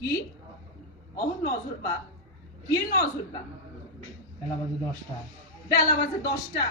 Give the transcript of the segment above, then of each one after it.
কি? অহন নজর বা কি নজর বা? বেলা বাজে দশটা। বেলা বাজে দশটা।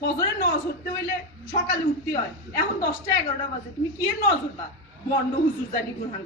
ফজরের নজ হতে হইলে সকালে উঠতে হয়। এখন দশটা এগারোটা বাজে। তুমি কি এর নজর বা? মন্ড হুজুর জানি করবি?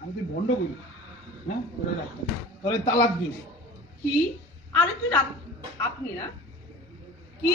আমি তুই বন্ধ করি। হ্যাঁ? তোরে তালাক দিস কি? আরে তুই রাত আপনি না? কি?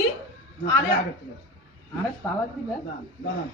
আরে আরে তালাক দিবে দাঁড়ান।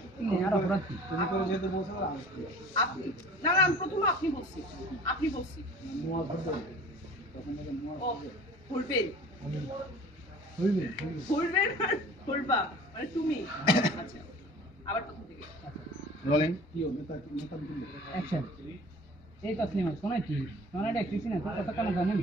আর অপরাধ কি তুমি করে যেতে বলছো আপনি না না আমি প্রথমে আপনি বলছি। আপনি বলছি। ফুলবেন ফুলবেন আর ফুলবা মানে তুমি। আচ্ছা আবার প্রথম থেকে রোলিং। কি হবে নেতা নেতা মিটিং অ্যাকশন। এই তসলিম শোনা কি? তোমার একটা অ্যাক্ট্রেস না তোর কথা কেন জানেন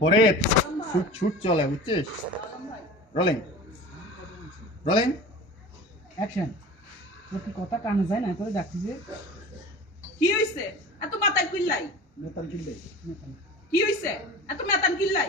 পরে ছুট ছুট চলে বুঝছিস? রোলিং। রোলিং অ্যাকশন তোর কি কথা কানে যায় না? তোর ডাকতেছে কি হইছে? এত মাথায় কিল্লাই। নেতা কিনলে কি হইছে? এত মেতান কিল্লাই।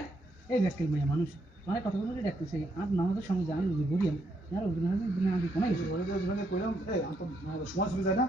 এই ব্যাককেল মেয়ে মানুষ। মানে কথা বলে ডাকতেছে আর নামাজের সময় জানি বুঝি বুড়ি আমি আর ওই দিন দিনে আমি কোনাই গেছি ঘরে গিয়ে ওখানে কইলাম এই আমার তো সময় সুবিধা না।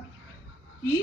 কি?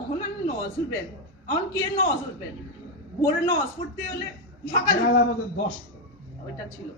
অহন আমি নজ উঠবেন। অহন কি এর নজ উঠবেন? ভোরে নজ পড়তে হলে সকালে বেলা দশ ওইটা ছিল।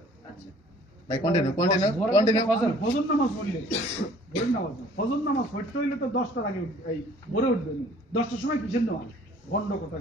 ভাই কন্টিনিউ কন্টিনিউ কন্টিনিউ ফজর? ফজর নামাজ পড়লে ভোরের নামাজ ফজর নামাজ পড়তে হইলে তো আগে এই ভোরে উঠবে সময় কিসের নামাজ? বন্ধ কথা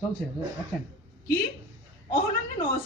চলছে অ্যাকশন কি? অহন আপনি নজ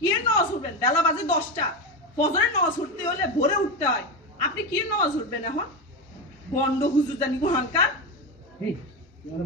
কি এর নজ উঠবেন? বেলা বাজে ফজরের হলে ভোরে উঠতে হয়। আপনি কি নজ উঠবেন এখন? গন্ড হুজুর জানি গুহানকার এই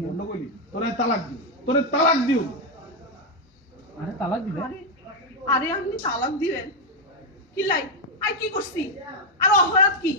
বন্ধ করলি তোরে তালাক দিও। তোরে তালাক দিও। আরে তালাক দিবে? আরে আপনি তালাক দিবেন। কি লাই আই কি করছি? আর অপরাধ কি?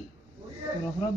তোর অপরাধ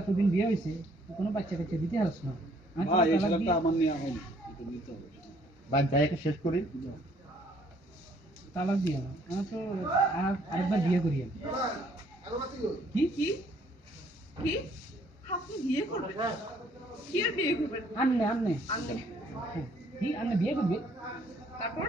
এতদিন বিয়ে হয়েছে কোনো বাচ্চা কাচ্চা দিতে হারস না। আমি ভাই এই তালাক আমার নেওয়া হয়নি এটা নিতে হবে। ভাই যাইকে শেষ করি। তালাক দিয়ে না আমি তো আর- আরেকবার বিয়ে করি আমি। কি? কি? কি? আপনি বিয়ে করবেন? কি আর বিয়ে করবেন? আনলে আনলে আনলে হ্যাঁ, কি? আনলে বিয়ে করবে? তারপর?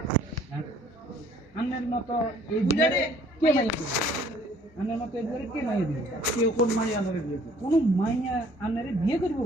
আন্নের মতো এই বুড়ারে বিয়ে কে মাইয়া দিবে? আন্নের মতো এই বিয়ে কে মাইয়া দিবে? কেউ কোন মাই আনারে বিয়ে করবে? কোন মাইয়া আন্নারে বিয়ে করব?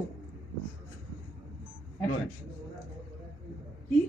কি?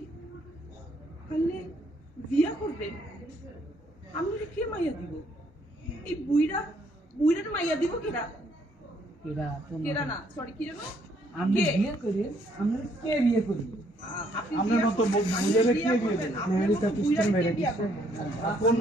আনলে বিয়া করবেন আপনারে কে মাইয়া দিব? এই বুইরা বুইরার মাইয়া দিব কেডা তোর কেডা না সরি কি জানো বিয়ে কে বিয়ে করি? বিয়ে খ্রিস্টান, বিয়া? কোন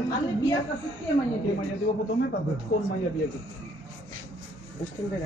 কাছে কে মাইয়া কে মাইয়া দিব প্রথমে? তারপর কোন মাইয়া বিয়ে করবে?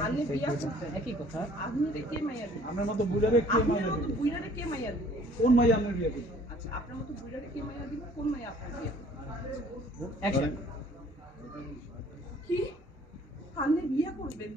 আপনি বিয়া করবেন। একই কথা। আপনি কে মাইয়া দিবে? আপনার মতো বুড়ারে কে মাইয়া মতো দিবে? বুইরারে কে মাইয়া দিবে? কোন মাইয়া আপনার বিয়ে করবে? আচ্ছা আপনার মতো বুইরারে কে মাইয়া দিবে? কোন মাইয়া আপনার বিয়ে করবে? অ্যাকশন কি আপনি বিয়া করবেন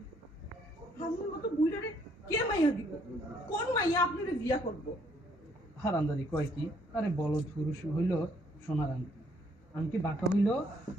আপনার মতো বুইরারে কে মাইয়া দিব? কোন মাইয়া আপনারে বিয়া করব? হারান্দারি কয় কি? আরে বলদ পুরুষ হইল সোনার আংটি। আংটি বাঁকা হইল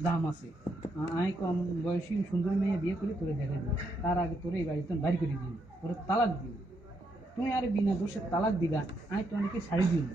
দাম আছে। আ- আয় কম বয়সী সুন্দর মেয়ে বিয়ে করে তোরে দেখা দিই তার আগে তোরে এই বাড়িতে বাইর করে দিই তোরে তালাক দিই তুমি আরে বিনা দোষে তালাক দিবা আয় তোমাকে শাড়ি দিই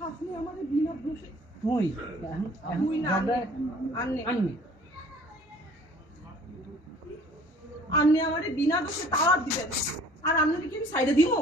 আপনি আমারে বিনা দোষে তুই এখন- আনবি আনলে আমারে বিনা দোষে তালাক দিবেন আর আপনারে কি আমি সাইডে দিব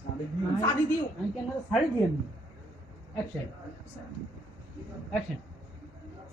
সাড়ে শাড়ি দিও। আমি কেন শাড়ি দিয়ে আনবি অ্যাকশন অ্যাকশন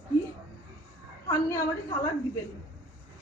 কি? আপনি আমারে তালাক দিবেন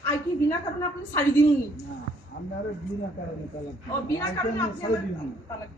আর কি বিনা কারণে আপনি শাড়ি দিউনি না আপনার বিনা কারণে তালাক ও বিনা কারণে আপনি সাড়ে দিন তালাক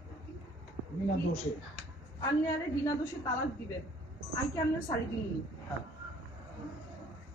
বিনা দোষে। আপনি আরে বিনা দোষে তালাক দিবেন আর কি আপনার শাড়ি দিউনি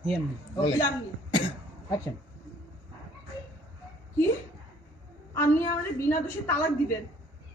দিয়ে আনবি বলে। আপনি অ্যাকশন কি? আপনি আমাদের বিনা দোষে তালাক দিবেন।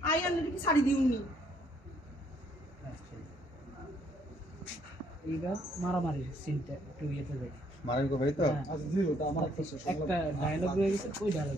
আই আপনার কি শাড়ি দিউনি এইবার মারামারি সিনটা একটু ইয়েতে যাই মারার কো তো? হ্যাঁ। আচ্ছা দিও আমার একটা ডায়লগ রয়ে গেছে ওই ডায়লগ